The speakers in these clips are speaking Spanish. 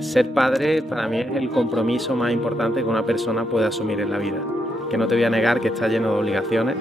Ser padre para mí es el compromiso más importante que una persona puede asumir en la vida. Que no te voy a negar que está lleno de obligaciones.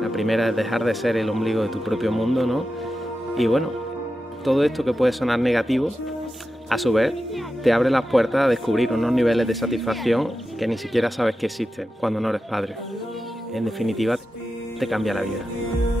La primera es dejar de ser el ombligo de tu propio mundo, ¿no? Y bueno, todo esto que puede sonar negativo, a su vez, te abre las puertas a descubrir unos niveles de satisfacción que ni siquiera sabes que existen cuando no eres padre. En definitiva, te cambia la vida.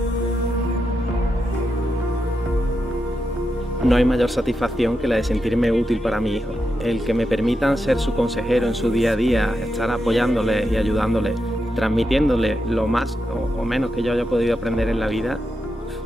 No hay mayor satisfacción que la de sentirme útil para mi hijo. El que me permitan ser su consejero en su día a día, estar apoyándole y ayudándole, transmitiéndole lo más o menos que yo haya podido aprender en la vida,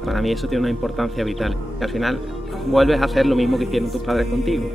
para mí eso tiene una importancia vital. Y al final vuelves a hacer lo mismo que hicieron tus padres contigo.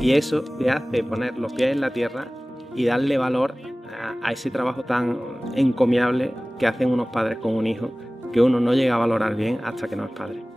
Y eso te hace poner los pies en la tierra y darle valor a, a ese trabajo tan encomiable que hacen unos padres con un hijo que uno no llega a valorar bien hasta que no es padre.